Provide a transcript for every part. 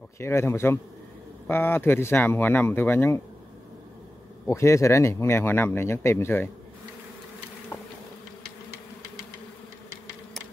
โอเคเลยท่านผู้ชมป้าเถื่อที่สามหัวนำถือว่ายังโอเคใช่ไหมนี่พวกเนี้ยหัวนำเนี่ยยังเต็มเฉย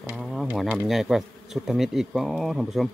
ป้าหัวนำใหญ่กว่าสุดทมิตรอีกป้าท่านผู้ชม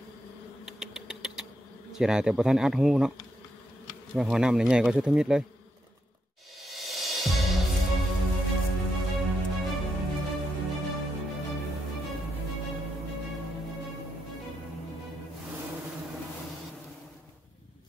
เสียดายแต่พอท่านอัดหูเนาะใช่ไหมหัวนำเนี่ยใหญ่กว่าสุดทมิตรเลย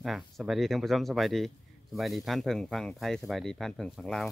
อะสบายดีท่านผู้ชมสบายดีสบายดีพันเพิงฝั่งไทยสบายดีพันเพิงฝั่งลาว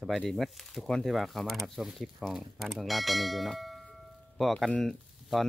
สบายดีเมื่อทุกคนที่ว่าเข้ามาหับชมคลิปของพันเพิงลาวตอนนี้อยู่เนาะพอกันตอน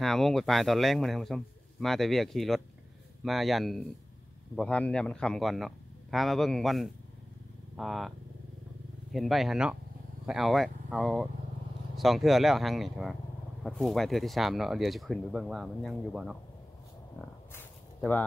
ห้าโมงไปปลายตอนแรกมาเลยท่านผู้ชมมาแต่เวียขี่รถมายันบ่ทันยันมันค่ำก่อนเนาะพามาเบิ่งวันอ่าเห็นใบหันเนาะคอยเอาไว้เอาสองเทื่อแล้วหังนี่ถือว่ามาผูกไว้เทื่อที่สามเนาะเดี๋ยวจะขึ้นไปเบิ่งว่ามันยังอยู่บ่เนาะแต่ว่า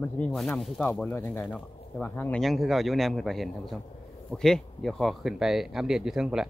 มันจะมีหัวน้ำคือเก่าบนเรือจังใดเนาะแต่ว่าห้างในยังคือเก่าอยู่แนมขึ้นไปเห็นท่านผู้ชมโอเค เดี๋ยวขอขึ้นไปอัปเดตอยู่เทิงพุ่นละ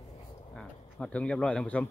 อ่าฮอดถึงเรียบร้อยท่านผู้ชม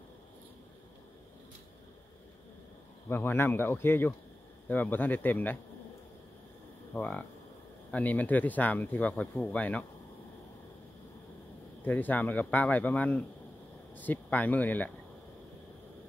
ว่าหัวน้ำก็โอเคอยู่ แต่ว่าบ่ทันได้เต็มนะเพราะว่าอันนี้มันเทือที่สามที่ว่าคอยผูกไว้เนาะเทือที่สามมันก็ป้าไว้ประมาณสิบปลายมือนี่แหละ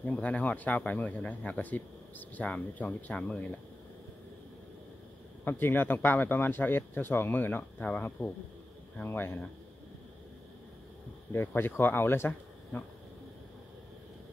ยังบ่ทันได้ฮอดเช้าปลายมือใช่ไหมหากก็สิบสิบสามสิบสองสิบสามมือนี่แหละ ความจริงแล้วต้องป้าไปประมาณเช้าเอ็ดเช้าสองมือเนาะถ้าว่าเขาผูกหางไว้หั้นะเดี๋ยวคอยจะคอเอาเลยซะเนาะ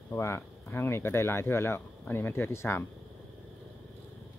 เพราะว่าห้างนี้ก็ได้ลายเทือแล้ว อันนี้มันเทือที่สาม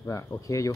ว่าโอเคอยู่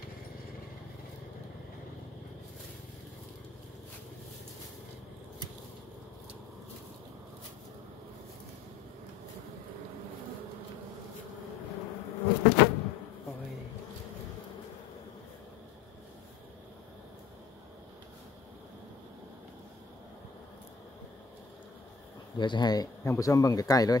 ดี๋ยวจะให้ท่านผู้ชมเบิ่งใกล้ๆเลย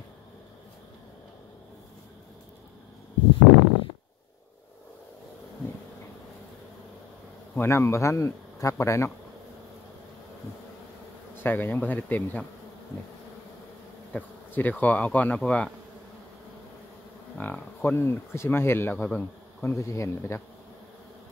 หัวน้ำบ่ท่านคักบ่ได้เนาะใส่ก็ยังบ่ทันได้เต็มครับนี่แต่สิได้ขอเอาก่อนนะเพราะว่าคนคือสิมาเห็นแล้วคอยเบิ่งคนคือสิเห็นไปจัก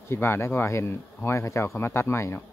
คิดว่าได้เพราะว่าเห็นห้อยเขาเจ้าเขามาตัดไม้เนาะ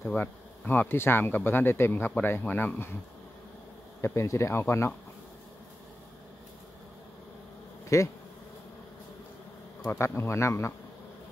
แต่ว่าหอบที่สามกับบ่ท่านได้เต็มครับบ่ได้หัวน้ำ จะเป็นสิได้เอาก่อนเนาะโอเคขอตัดหัวน้ำเนาะ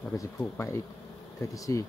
แล้วก็จะผูกไปอีกเทอที่สี่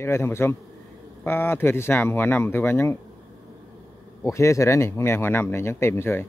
คเลยท่านผู้ชมป้าเถื่อที่สามหัวน้ำถือว่ายังโอเคใช่ไหมนี่พวกเนี้หัวน้ำเนี่ยยังเต็มเฉย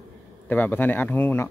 แต่ว่าประธานในอัดหูเนาะ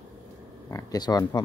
อะจะสอนพร้อม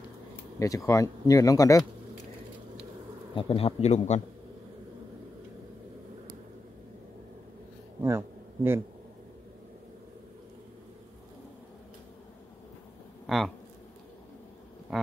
เดี๋ยวจะขอยืดลงก่อนเด้อให้เป็นหับอยืลุมก่อนเอายืนอ้าวอ่า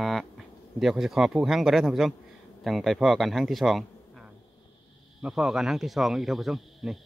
เดี๋ยวเขาจะขอผู้หั่งก่อนเด้อท่านผู้ชมจังไปพ่อกันหั่งที่สอง มาพ่อกันครั้งที่สองอีกท่านผู้ชมนี่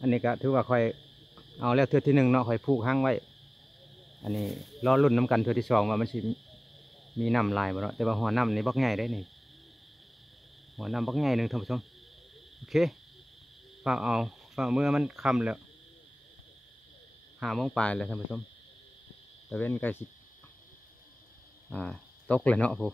อันนี้ก็ถือว่าคอยเอาแล้วเทือที่หนึ่งเนาะคอยผูกห้างไว้ อันนี้รอรุ่นน้ำกันเทือที่สองว่ามันสิมีน้ำลายบ่เนาะแต่ว่าหัวน้ำนี่บักใหญ่ได้นี่หัวน้ำบักใหญ่หนึ่งท่านผู้ชมโอเคฝากเอาฝากเมื่อมันคำแล้วหาโมงปลายแล้วท่านผู้ชมแต่เว้นใกล้สิอ่าตกเลยเนาะผู้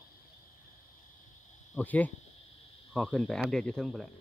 โอเค ขอขึ้นไปอัปเดตอยู่เทิงไปแหละ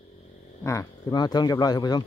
อ่าขึ้นมาเทิงเรียบร้อยท่านผู้ชม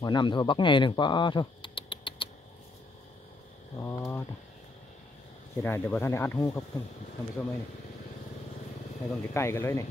หัวน้ำเท่าบักไงหนึ่งป้าเท่าป้าเท่าเสียดายเดี๋ยวท่านได้อัดหูครับท่านท่านผู้ชมเอ้ยนี่ให้เบิ่งใกล้ๆกันเลยนี่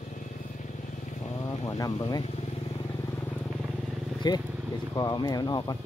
อ๋อหัวน้ำเบิ่งไหมโอเคเดี๋ยวจะขอเอาแม่มันออกก่อน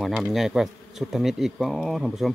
โำใหญ่กว่าสุดทมิตรอีกก็ท่านผู้ชม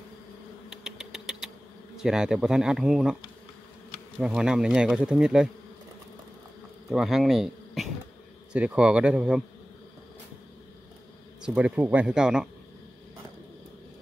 เสียดายแต่ประท่านอัดหูเนาะว่าหัวน้ำนี่ใหญ่กว่าสุดทมิตรเลย แต่ว่าหังนี่สิได้คอก็ได้ท่านผู้ชมสิบได้ผูกไว้คือเก่าเนาะ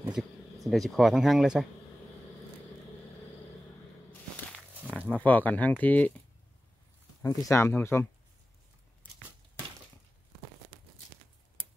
เดี๋ยวสิสิได้สิคอทั้งหังเลยซะมาฟอกันหังที่หังที่สามท่านผู้ชม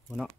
โอ้เนาะ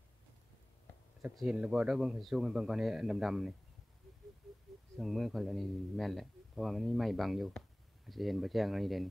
สักสิเห็นหรือบ่ได้อเบิ่งสิซูมให้เบิ่งก่อนนี่ดำๆนี่ซึ่งมือคนละนี่แม่นแหละเพราะว่ามันมีไม้บังอยู่สิเห็นบ่แจ้งแล้วนี่เด่น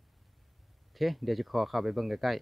โอเคเดี๋ยวจะขอเข้าไปเบิ่งใกล้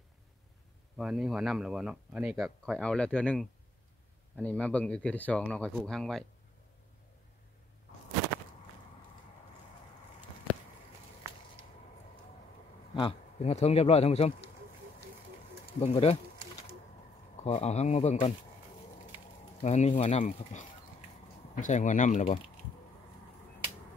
ๆว่าอันนี้หัวน้ำหรือว่าเนาะอันนี้ก็คอยเอาแล้วเทื่อหนึงอันนี้มาเบิ่งอีกเทื่อที่สองเนาะคอยผูกห้างไว้อ้าวเป็นหัวเทิงเรียบร้อยท่านผู้ชมเบิ่งก่อนเด้อขอเอาห้างมาเบิ่งก่อน อันนี้หัวน้ำครับไม่ใช่หัวน้ำหรอปล่า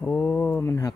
โอ้ มันหัก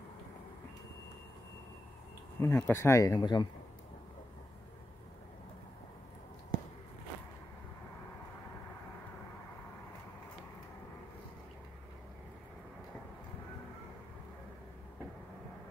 มันหักก็ใช่ท่านผู้ชม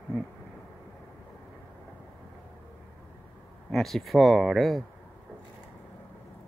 อืมอาจสิฟอเด้อ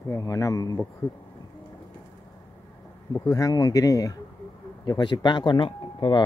เพื่อหัวนำบุคือบุคือหังวังกี้นี่เดี๋ยวคอยสิปะก่อนเนาะเพราะว่า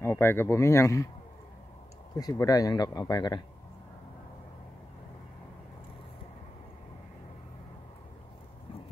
เอาไปกับบ่มียังคือสิบ่ได้ยังดอกเอาไปก็ได้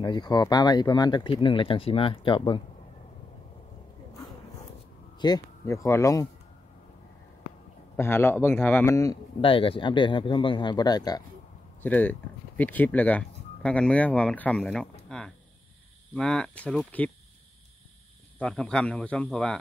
เราจะขอป้าไว้อีกประมาณจักทิศหนึ่งแล้วจังสีมาเจาะเบิงโอเคเดี๋ยวขอลงไปหาเลาะเบิ้งถ้าว่ามันได้ก็สิอัปเดตให้ผู้ชมเบิ้งถ้าบ่ได้ก็สิได้ ปิดคลิปเลยก็พากันเมื่อว่ามันค่ำแล้วเนาะอ่ามาสรุปคลิป ตอนค่ำๆท่านผู้ชมเพราะว่า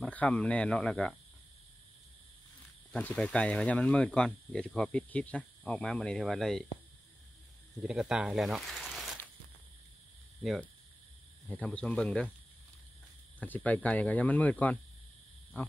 มันค่ำแน่เนาะแล้วก็กันสิไปไกลเพราะฉะนั้นมันมืดก่อนเดี๋ยวจะขอปิดคลิปซะออกมาวันนี้ที่ว่าได้จะได้กระตายแล้วเนาะเดี๋ยวให้ท่านผู้ชมเบิ่งเด้อกันสิไปไกลก็ยังมันมืดก่อน เอา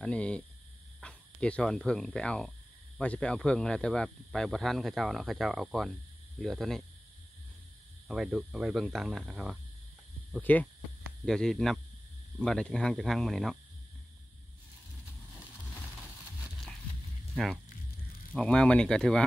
อันนี้เกสรเพิ่งไปเอา ว่าจะไปเอาเพิ่งอะไรแต่ว่าไปบ่ทันเขาเจ้าเนาะเขาเจ้าเอาก่อนเหลือเท่านี้ เอาไว้ดูเอาไว้เบิ่งต่างหน้าครับว่าโอเค เดี๋ยวจะนับบัตรจากห้างจากห้างมาเนี่เนาะอาออกมาวันนี้ก็ถือว่า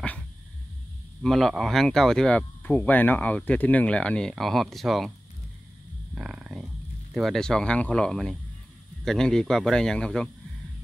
มาเลาะเอาห้างเก้าที่ว่าผูกไว้เนาะเอาเทือกที่หนึ่งแล้วอันนี้เอาหอบที่สองอ่านี่ถือว่าได้สองห้างเขาเลาะมานี่ก็ยังดีกว่าบ่ได้ยังท่านผู้ชม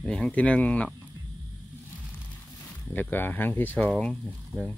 นี่ห้างที่หนึ่งเนาะ แล้วก็ห้างที่สองเบิ่ง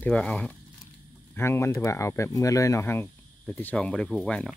ถือว่าเอาห้างมันถือว่าเอาไปเมื่อเลยเนาะห้างตัวที่สองบ่ได้ผูกไว้เนาะ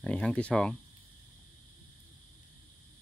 อันนี้ห้างที่สอง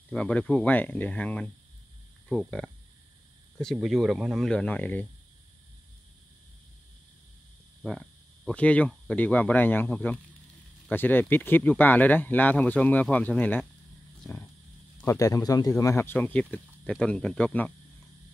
ถือว่าบ่ได้ผูกไว้เดี๋ยวห้างมันผูกก็คือสิบอยู่หรอกเพราะน้ำมันเหลือหน่อยเลยว่าโอเคอยู่ก็ดีกว่าบ่ได้ยังท่านผู้ชมก็สิได้ปิดคลิปอยู่ป่าเลยได้ลาท่านผู้ชมเมื่อพร้อมสำเร็จแล้วขอบใจท่านผู้ชมที่เข้ามารับชมคลิป แต่ต้นจนจบเนาะ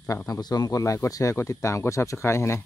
ฝากท่านผู้ชมกดไลค์กดแชร์กดติดตามกด subscribe ให้แนะ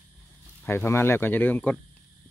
ไผ่เข้าแล้วก็อย่าลืมกด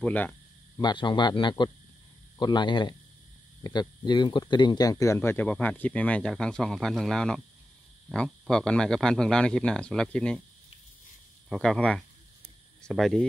ปุ่นละบาทสองบาทนะกดกดไลค์ให้เลยแล้วก็อย่าลืมกดกระดิ่งแจ้งเตือนเพื่อจะบ่พลาดคลิปใหม่ๆจากทางช่องของพรานผึ้งลาวเนาะเอาพอกันใหม่กับพันเพิ่งเล่าในคลิปหน้าสำหรับคลิปนี้ขอกล่าวเข้ามาสบายดี